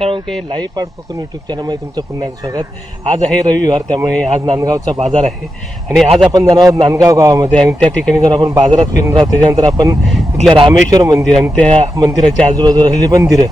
Salunke live part Konkan YouTube चॅनलमध्ये तुमचं पुन्हा स्वागत. आज आहे रविवार त्यामुळे आज नांदगावचा बाजार आहे. आणि आज आपण जाणार आहोत नांदगाव गावामध्ये आणि त्या ठिकाणी जाऊन आपण बाजारात फिरणार आहोत त्याच्यानंतर आपण तिथलं रामेश्वर मंदिर आणि त्या मंदिराच्या आजूबाजूला असलेली मंदिरं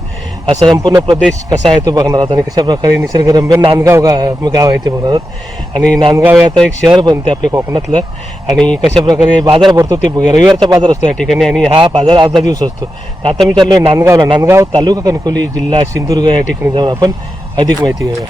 असा संपूर्ण प्रदेश कसा आहे तो बघणार आहोत आणि कशा प्रकारे निसर्गरम्य नांदगाव गाव गाव आहे ते बघणार आहोत. आणि नांदगाव हे आता एक शहर बनते आपल्या कोकणातलं. आणि कशा प्रकारे बाजार भरतो ते बघूया. रविवारचा बाजार असतो या ठिकाणी आणि हा बाजार अर्धा दिवस असतो. तर आता मी चाललो आहे नांदगावला. नांदगाव तालुका कणकोली जिल्हा सिंधुदुर्ग या ठिकाणी जाऊन आपण अधिक माहिती घेऊया.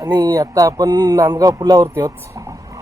आणि आता आपण नांदगाव पुलावरती आहोत.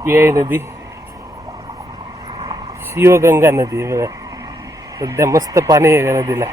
पी आय नदी. शिवगंगा नदी आहे बघा. सध्या मस्त पाणी आहे या नदीला.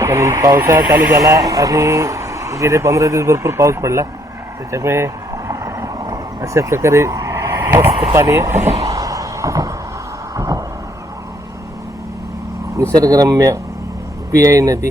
कारण पावसाळा चालू झाला आणि गेले पंधरा दिवस भरपूर पाऊस पडला. त्याच्यामुळे अशा प्रकारे मस्त पाणी आहे. निसर्गरम्य पियाई नदी.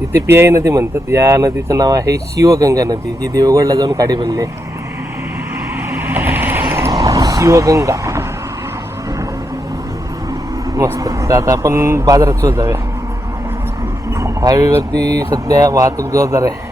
इथे पियाई नदी म्हणतात. या नदीचं नाव आहे शिवगंगा नदी जी देवगडला जाऊन काढी बनली शिवगंगा. मस्त. तर आता आपण बाजारात सुद्धा जाऊया हायवेवरती सध्या वाहतूक जोरदार आहे.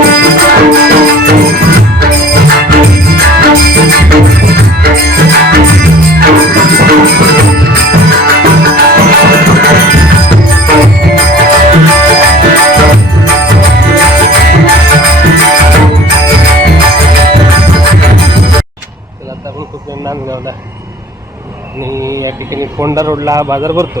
या रोडला हा बाजार भरतो.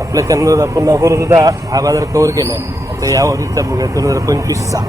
आपल्या चंद्र आपण अगोदर सुद्धा हा बाजार कवर केला आहे. आता या वर्षीचा बघा दोन हजार पंचवीसचा.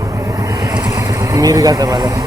मिरगाचा बाजार.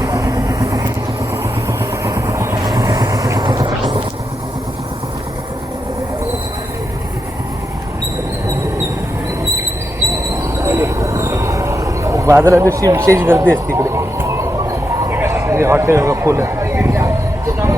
बाजारापेक्षा विशेष गर्दी असते तिकडे म्हणजे हॉटेल बघा फुलं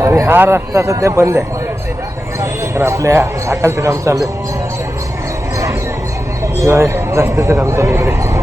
आणि हा रस्ता सध्या बंद आहे. तर आपल्या घाटाचं काम चालू आहे. शिवाय रस्त्याचं काम चालू आहे इकडे.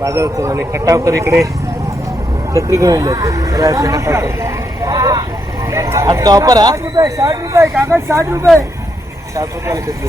बाजार होतो आणि खटावकर इकडे छत्री घेऊन येले खटावकर आज का ऑफर हा। साठ रुपये साठ रुपये कागद साठ रुपये सात रुपयाला छत्री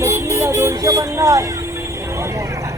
छत्रीला दोनशे पन्नास बाजारात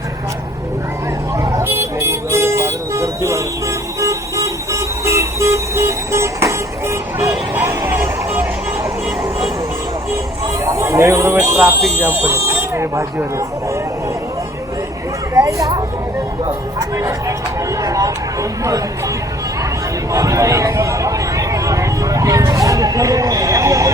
गर्दी वाढत नाही ट्राफिक जाम पण आहे भाजीवाले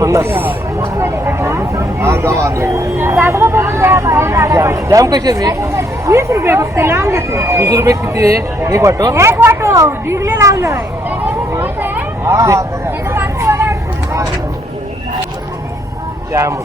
पन्नास जाम जाम कसे रे वीस रुपये फक्त लावून घेतो वीस रुपये किती आहे एक वाटो? एक वाटो डिगले लावलंय जाम.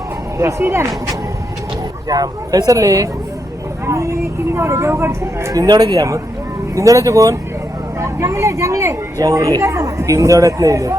जाम. आणि किंजवडे देवगडचे. किंजवड्याचे घ्या मग किंजवड्याचे कोण? जंगले जंगले. जंगले. किंजवड्यात नाही गेले.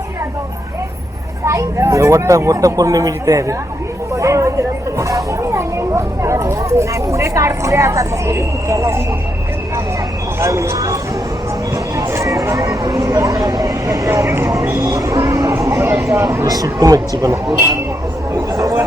वट्ट वट्ट पौर्णिमेची तयारी. पुढे काढ पुढे आता. सुट्टी मच्छी पण. आहे.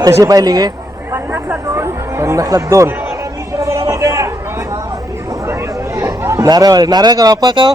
कशी पाहिली गे? पन्नासला दोन. नारळ नारळ का वापर का?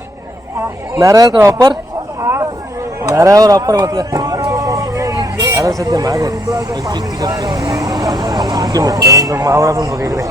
नारळ का वापर? नारळावर वापर म्हटलं. नारळ सध्या महाग आहे पंचवीस मावळा पण बघा इकडे.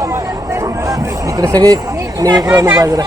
इकडे सगळे नेहमी बाजार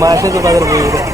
माशाचं बाजार बघा इकडे.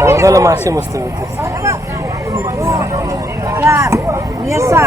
नांदगावला मासे मस्त मिळते चार हे सहा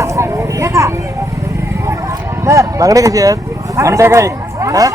हे का बर बांगडे कसे आहेत अंड्या काय हा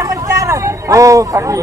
हो टाकली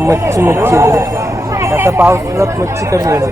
मच्छी मच्छी आता पावसाळ्यात मच्छी कमी येणार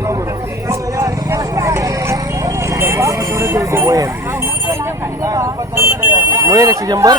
मोये मोये कशी शंभर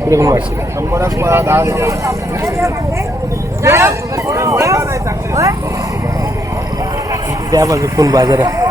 इकडे पण मासे त्या बाजू पण बाजार. आहे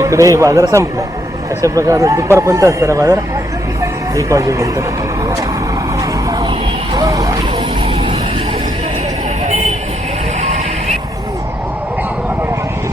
इकडे बाजार संपला. अशा प्रकारे दुपारपर्यंत असतं बाजार? एक वाजेपर्यंत.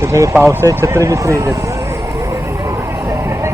सगळे पावसाळ्यात छत्री बित्री येतात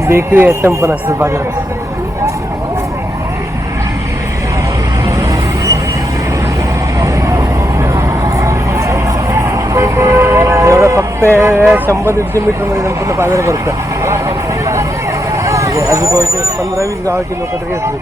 बेकरी आयटम पण असतात बाजारात. एवढं फक्त शंभर दीडशे मीटरमध्ये संपूर्ण बाजार भरतं. म्हणजे आजूबाजूचे पंधरा वीस गावाची लोक तरी असले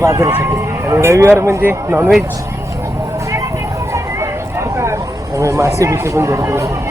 बाजारासाठी. आणि रविवार म्हणजे नॉनव्हेज त्यामुळे मासे बिसे पण भरपूर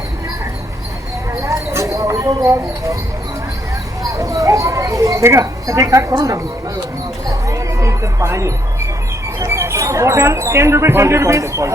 दहा रुपये किलो. गुळाचा चहा total ten rupees twenty rupees cold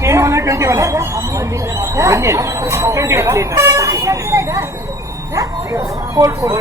ten वाला ट्वेंटी वाला। ट्वेंटी कोल्ड कोल्ड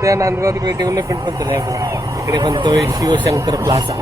त्या नांदगाव डेव्हलपमेंट पण बघा. इकडे पण तो शिवशंकर प्लाझा.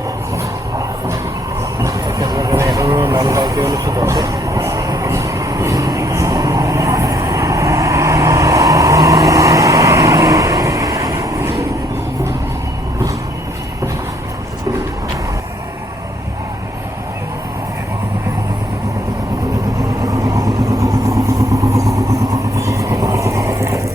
त्याच्याप्रकारे हळूहळू नांदगाव डेव्हलप होत होतं.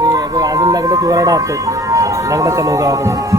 आणि अजून- अजून लागलं वरडा चालू गावाकडे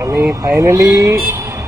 आणि फायनली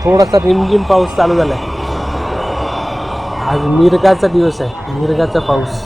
थोडासा रिमझिम पाऊस चालू झाला आहे आज मिरगाचा दिवस आहे. मिरगाचा पाऊस.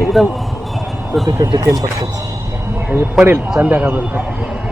एकदम छोटे छोटे थेंब पडतात म्हणजे पडेल संध्याकाळपर्यंत.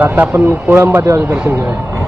आता आपण कोळंबा देवाचं दर्शन घेऊया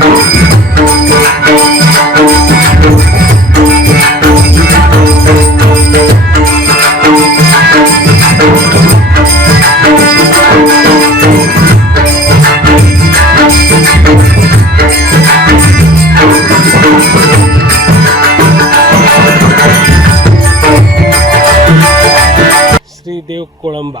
कोळंबा.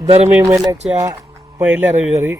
दर मे महिन्याच्या पहिल्या रविवारी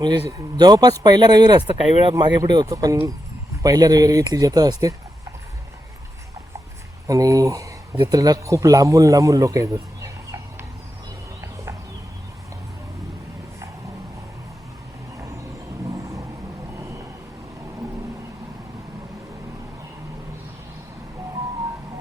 म्हणजे जवळपास पहिल्या रविवारी असतं काही वेळा मागे पुढे होतं पण पहिल्या रविवारी इथली जत्रा असते. आणि जत्रेला खूप लांबून लांबून लोक येतात.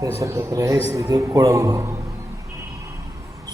त्याच्या प्रकारे हे श्रीदेव कोळंबा.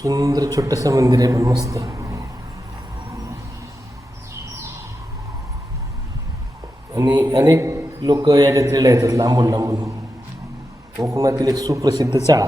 सुंदर छोटंसं मंदिर आहे पण मस्त. आणि अनेक लोक या जत्रेला येतात लांबून लांबून. कोकणातील एक सुप्रसिद्ध चाळा.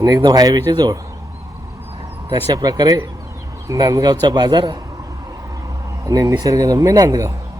आणि एकदम हायवेच्या जवळ. तर अशा प्रकारे नांदगावचा बाजार आणि निसर्गरम्य नांदगाव.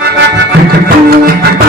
आणि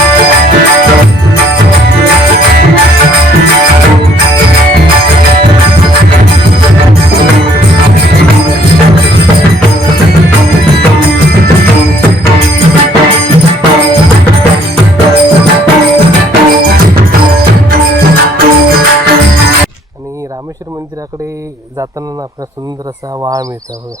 जाताना ना आपल्याला सुंदर असा वाहा मिळतो बघा.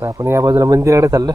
तर आपण या बाजूला मंदिराकडे चाललो.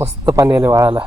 मस्त पाणी आले वाळाला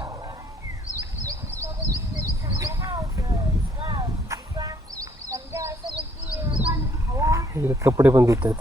इकडे कपडे पण देतात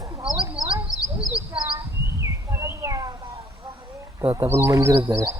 तर आता आपण मंदिरात जाऊया.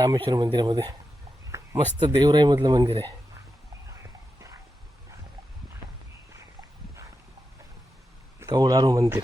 रामेश्वर मंदिरामध्ये. मस्त देवराई मधलं मंदिर आहे. कौळारू मंदिर.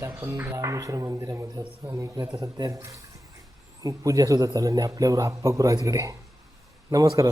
आता आपण रामेश्वर मंदिरामध्ये असतो आणि इकडे आता सध्या पूजा सुद्धा चालू आहे आणि आपल्यावर आप्पा गुराजकडे नमस्कार.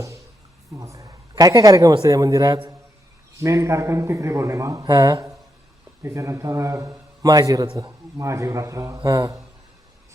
काय काय कार्यक्रम असतात या मंदिरात? मेन कार्यक्रम पितृ पौर्णिमा हां. त्याच्यानंतर महाशिवराचं महाशिवरात्र. हां.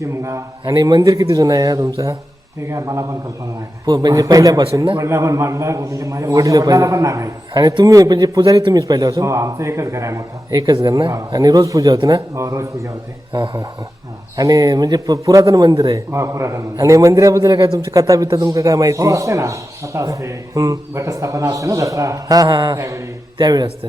चिमगा आणि मंदिर किती जुनं आहे हा तुमचा? ते काय मला पण कल्पना नाही. प- म्हणजे पहिल्यापासून ना? वडिला पण मागला म्हणजे माझ्या वडील. पण नाही आणि तुम्ही म्हणजे पुजारी तुम्हीच पहिल्यापासून हो आमचं एकच घर आहे मोठं. एकच घर ना? आणि रोज पूजा होती ना? हो, रोज पूजा होते. हा हा हा. हा. आणि म्हणजे प- पुरातन मंदिर आहे? हो, पुरातन मंदिर. आणि मंदिराबद्दल काय तुमची कथा बिथा तुमका काय माहिती? हो असते ना. आता असते. हम्म. घटस्थापना असते ना दसरा. हा हा हा. त्यावेळी. त्यावेळी असतं.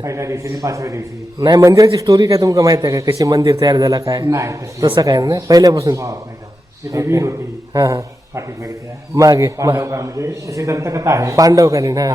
पहिल्या दिवशी आणि पाचव्या दिवशी. नाही मंदिराची स्टोरी काय तुमका माहिती आहे का? कशी मंदिर तयार झाला काय? नाही तशी तसं काय नाही पहिल्यापासून? हो. तिथे होती. हा हा. पाठीमागे मागे म्हणजे अशी दंतकथा आहे. पांडवकालीन हा.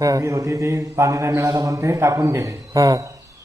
हा. वीर होती ती पाणी नाही मिळालं म्हणून ते टाकून गेले. हा.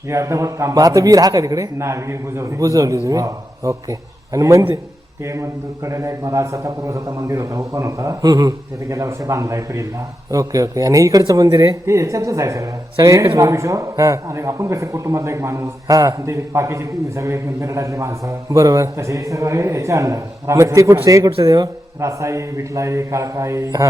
हे अर्धवट काम मग आता वीर हा का तिकडे? नाही वीर बुजवले. बुजवली तुम्ही? हो. ओके. आणि मंदिर? ते मंदिरकडे एक मला सतापूर्व स्वतः मंदिर होतं ओपन होतं. हम्म, हम्म. तिथे गेल्या वर्षी बांधलं एप्रिलला ओके ओके. आणि इकडचं मंदिर आहे? ते याच्यातच आहे सगळं. सगळं एकच मेन रामेश्वर हा. आणि आपण कसं कुटुंबातला एक माणूस हा. ते बाकीचे सगळे मंदिरातले माणसं. बरोबर. तसे सगळं याच्या अंडर. मग ते कुठचं हे कुठचं देव? रासाई विटलाई काळकाई हा,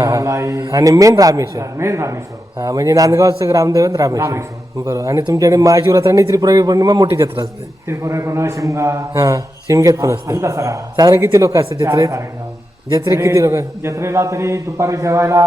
हा. नवलाई आणि मेन रामेश्वर. मेन रामेश्वर. हा म्हणजे नांदगावचं ग्रामदैवत रामेश्वर. रामेश्वर. बरोबर. आणि तुमच्याकडे महाशिवरात्र आणि त्रिपुरारी पौर्णिमा मोठी जत्रा असते. त्रिपुरा शिमगा. हा शिमग्यात पण असते. आणि दसरा. साधारण किती लोक असतात चार जत्रेत? कार्यक्रम जत्रेत किती लोक? जत्रेला तरी दुपारी जेवायला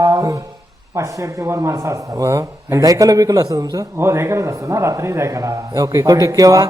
पाचशे ते वर माणसं असतात. आणि दायकाला विकलं असतं तुमचं? हो जायकालाच असतो ना रात्री जायकाला. ओके कुठे? केव्हा.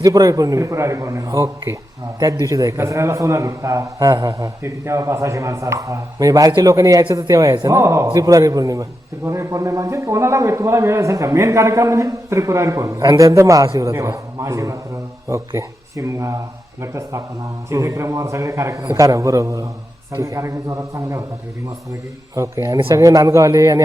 त्रिपुरारी पौर्णिमा. त्रिपुरारी पौर्णिमा. ओके हा. त्याच दिवशी जायका दसऱ्याला सोनं लुटतात. हा हा हा. ते तेव्हा पाचशे माणसं असतात. म्हणजे बाहेरच्या लोकांनी यायचं तर तेव्हा यायचं हो, ना हो. त्रिपुरारी पौर्णिमा. त्रिपुरारी पौर्णिमा म्हणजे कोणाला तुम्हाला वेळ असेल का? मेन कार्यक्रम म्हणजे त्रिपुरारी पौर्णिमा. आणि त्यानंतर महाशिवरात्र. तेव्हा महाशिवरात्र. ओके शिमगा घटस्थापना शिवक्रमावर सगळे कार्यक्रम. कारण बरोबर. बरोबर. सगळे कार्यक्रम जोरात चांगले होतात अगदी मस्तपैकी. ओके आणि सगळे नांदगावले आणि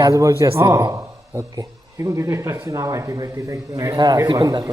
आजूबाजूचे हो. असतात ओके. तिकडून तिथे ट्रस्टचे नाव आहे तिथे तिथे एक- हा, ती पण. दाखव.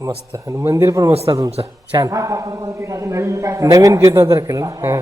मस्त. आणि मंदिर पण मस्त आहे तुमचं. छान. हा, पण ते नवीन काय नवीन जीर्णोद्धार केलं ना? हा.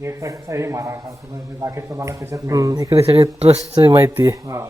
हे ट्रस्टचं हे त्याच्यात मिळेल. हम्म, इकडे सगळे ट्रस्टची माहिती आहे. हा.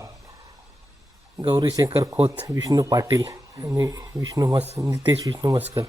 गौरी शंकर खोत विष्णू पाटील आणि विष्णू मस नितेश विष्णू मस्कर.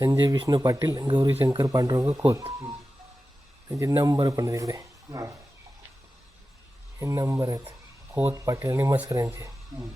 संजय विष्णू पाटील गौरी शंकर पांडुरंग खोत त्यांचे नंबर पण आहेत इकडे हा. नंबर आहेत खोत पाटील आणि मस्कर यांचे हम्म.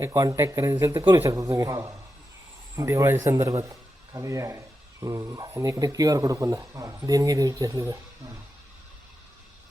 काही कॉन्टॅक्ट करायचं असेल तर करू शकता तुम्ही हा. दिवाळी संदर्भात खाली आहे हम्म. आणि इकडे क्यू आर कोड पण आहे. देणगी द्यायची असली तर.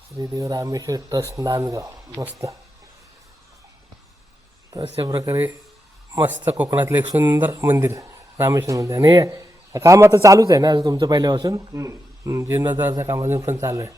श्रीदेव रामेश्वर ट्रस्ट नांदगाव मस्त तर अशा प्रकारे मस्त कोकणातलं एक सुंदर मंदिर रामेश्वर मंदिर. आणि हे काम आता चालूच आहे ना तुमचं पहिल्यापासून? जीर्णोद्धाराचं काम अजून पण चालू आहे.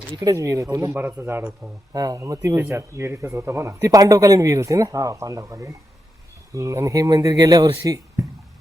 इकडेच विहीर होती ना? औदुंबराचं झाड होतं. हा मग ती विहिरीतच होतं म्हणा. ती पांडवकालीन विहीर होती ना? हा पांडवखाली हम्म, आणि हे मंदिर गेल्या वर्षी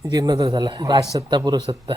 जीर्णोद्धार झाला. राजसत्ता पूर्वसत्ता.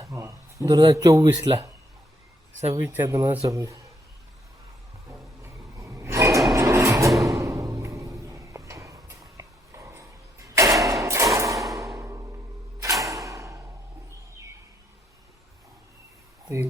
दोन हजार चोवीसला. सव्वीसच्या दोन हजार सव्वीस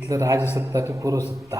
इथलं राजसत्ता की पूर्वसत्ता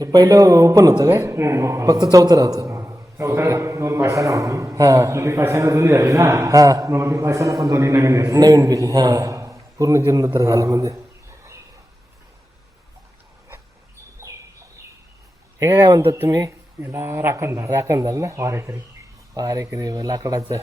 हे पहिलं ओपन होतं काय. फक्त चौथं होतं चौथा दोन पाशाला होती. हां. नदी पाशाला जुनी झाली ना? हां. नदी पाशाला पण दोन्ही नवीन बिल्डिंग हां. पूर्ण जीर्णोद्धार झालं म्हणजे. हे काय म्हणतात तुम्ही? याला राखणदार. राखण झालं ना? वारेकरी. पहारेकरी लाकडाचं.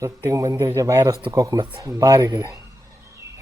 प्रत्येक मंदिराच्या बाहेर असतो कोकणात पहारेकरी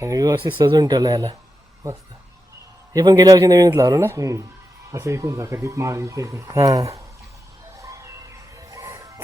आणि व्यवस्थित सजून ठेवलं याला. मस्त. हे पण गेल्या वर्षी नवीनच लावलं ना. असं इथून कधी हां.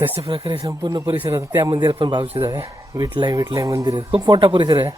तशा प्रकारे संपूर्ण परिसरात त्या मंदिरात पण भावचे जाऊया. विठलाई विठलाई मंदिर आहे. खूप मोठा परिसर आहे.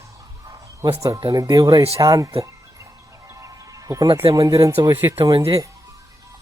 मस्त वाटतं. आणि देवराई शांत. कोकणातल्या मंदिरांचं वैशिष्ट्य म्हणजे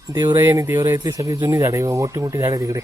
देवराई आणि देवराईतली सगळी जुनी झाडे मोठी मोठी झाडं तिकडे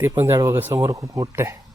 ते पण झाड बघा समोर खूप मोठं आहे.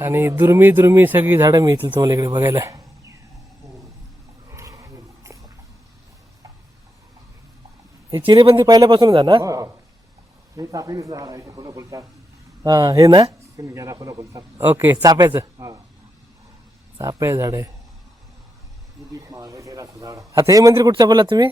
आणि दुर्मी दुर्मी सगळी झाडं मिळतील तुम्हाला इकडे बघायला. हे चिरेबंदी पहिल्यापासून जा ना? हे फुलतात. हा हे ना? ओके चाफ्याचं. हा. चाफ्या झाड आहे. आता हे मंदिर कुठच्या बोला तुम्ही?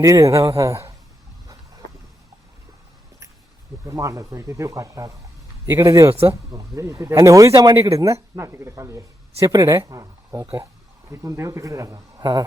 दिले ना हा. मांडत देव काढतात. इकडे देवस्थ हो, हे इथे देव आणि होळीचा मांड इकडेच ना? ना तिकडे खाली आहे. सेपरेट आहे? हा. ओके तिथून देव तिकडे हा.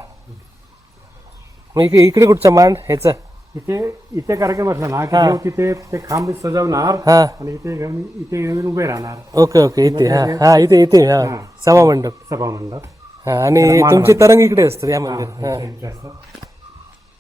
मग इकडे इकडे कुठचा मांड? ह्याचा? इथे इथे कार्यक्रम असला ना की. देव तिथे ते खांब सजवणार हा. आणि इथे घेऊन इथे येऊन उभे राहणार. ओके ओके इथे हा. हा इथे इथे हा. सभा मंडप सभा मंडप हा आणि तुमची तरंग इकडे असतं या मंदिर हा.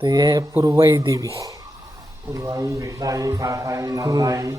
तर हे पूर्वाई देवी. फुलवाई वेटलाई काळाई नावाई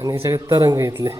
आणि हे सगळे तरंग इथले.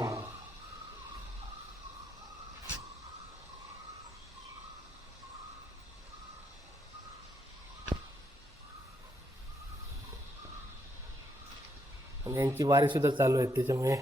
आणि यांची वारी सुद्धा चालू आहे त्याच्यामुळे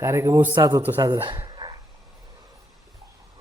कार्यक्रम उत्साहात होतो साजरा.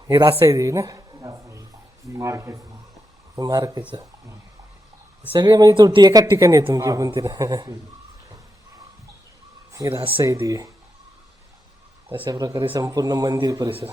हे रासाई देवी ना? मार्केट मार्केटचं. सगळे म्हणजे तुमची एकाच ठिकाणी आहे तुमची मंदिर हे रासाई देवी अशा प्रकारे संपूर्ण मंदिर परिसर.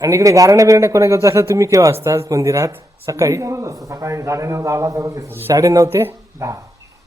आणि इकडे गारण्या बिरण्या कोणा घेऊन असलं तुम्ही केव्हा असतात मंदिरात? सकाळी? असतं. सकाळी साडेनऊ दहाला दररोज येतो साडेनऊ ते? दहा.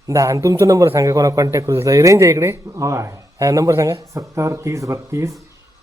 दहा. आणि तुमचा नंबर सांगा कोणा कॉन्टॅक्ट करू रेंज आहे इकडे? हो आहे हा नंबर सांगा. सत्तर तीस बत्तीस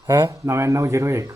हा? नव्याण्णव झिरो एक.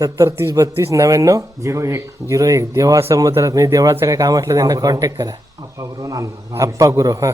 सत्तर तीस बत्तीस नव्याण्णव झिरो एक. झिरो एक. देवा समुद्रात म्हणजे देवळाचं काय काम असलं त्यांना कॉन्टॅक्ट करा. आप्पाबरोबर आणणार आप्पा गुरव हा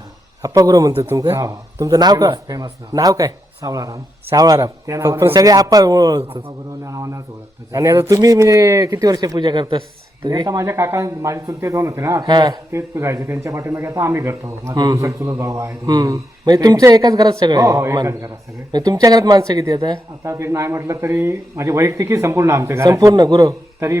आप्पा गुरव म्हणतात तुमचं? हो. तुमचं नाव का? फेमस नाव. नाव काय? सावळाराम. सावळाराम. नावाने पण सगळे आप्पा ओळखतात. आप्पाबरोबर नावानेच ओळखतात. आणि आता तुम्ही म्हणजे किती वर्ष पूजा करतास? ते आता माझ्या काका माझे चुलते दोन होते ना हा. तेच पुजायचे त्यांच्या पाठीमागे आता आम्ही करतो. माझा दुसरा चुलत भाऊ आहे. हम्म. म्हणजे तुमच्या एकाच घरात सगळे हो हो आहे. एकाच घरात सगळे. म्हणजे तुमच्या घरात माणसं किती आता? आता ते नाही म्हटलं तरी माझी वैयक्तिकी संपूर्ण आमच्या घरात. संपूर्ण गुरु. तरी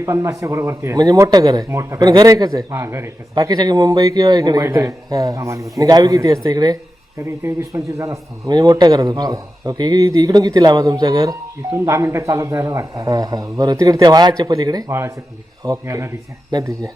पन्नासशे बरोबरती आहे. म्हणजे मोठं घर आहे. मोठं पण घर एकच आहे. हा घर एकच आहे. बाकी सगळी मुंबई किंवा इकडे मुंबईला इकडे. आहे. हा. सामान्य आणि गावी किती असतं इकडे? तरी ते वीस पंचवीस जण असतो म्हणजे मोठं घर आहे तुमचं ओके इ- इकडून किती लांब आहे तुमचं घर? इथून दहा मिनिटं चालत जायला लागतात. हा हा. बरं तिकडे त्या वाळाच्या पलीकडे? वाळाच्या पली ओके. या नदीच्या. नदीचे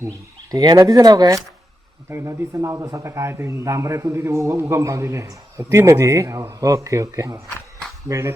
ठीक आहे. नदीचं नाव काय? आता नदीचं नाव तसं आता काय ते डांबऱ्यातून तिथे उगम पावलेले आहे. ती नदी? हो. Okay okay. हो.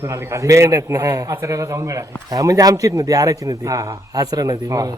आले खाली. बेंड आहेत ना हा. आचऱ्याला जाऊन मिळाले. हा म्हणजे आमचीच नदी आराची नदी. हा हा. आचरा नदी मग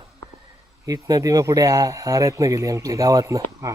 हीच नदी मग पुढे आ- आऱ्यातनं गेली आमच्या गावातनं. हा.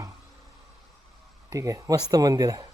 ठीक आहे. मस्त मंदिर आहे.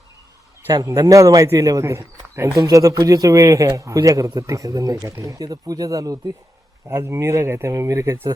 छान. धन्यवाद माहिती दिल्याबद्दल. आणि तुमचं आता पूजेचा वेळ आहे. पूजा करतो ठीक आहे. धन्यवाद. तिथं पूजा चालू होती. आज मिरग आहे. त्यामुळे मिरगाचं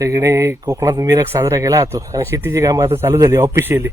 सगळे कोकणात मिरग साजरा केला जातो. कारण शेतीची कामं आता चालू झाली ऑफिशियली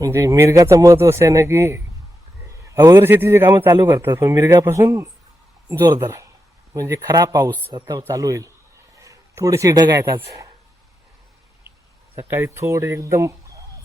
म्हणजे मिरगाचं महत्त्व असं आहे ना की अगोदर शेतीची कामं चालू करतात पण मिरगापासून जोरदार. म्हणजे खरा पाऊस आता चालू होईल. थोडीशी ढग आहेत आज. सकाळी थोडे एकदम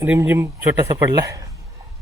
रिमझिम छोटासा पडला.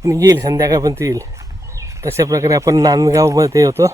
पण येईल संध्याकाळपर्यंत येईल. तशा प्रकारे आपण नांदगावमध्ये होतो.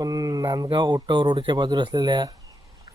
आपण नांदगाव ओटो रोडच्या बाजूला असलेल्या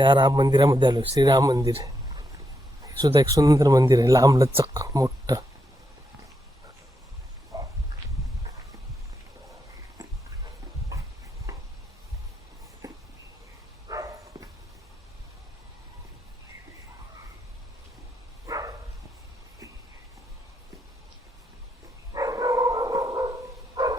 या राम मंदिरामध्ये आलो. श्रीराम मंदिर. हे सुद्धा एक सुंदर मंदिर आहे. लांब लचक मोठं.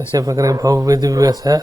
तशा प्रकारे भव्य दिव्य असा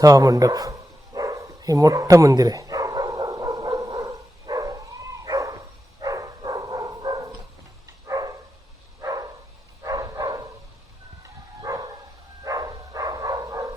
सहा मंडप. हे मोठं मंदिर आहे.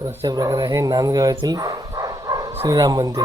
अशा प्रकारे आहे नांदगाव येथील श्रीराम मंदिर.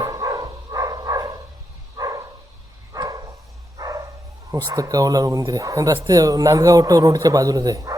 मस्त कौलार मंदिर आहे. आणि रस्ते नांदगाव ऑटो रोडच्या बाजूलाच आहे.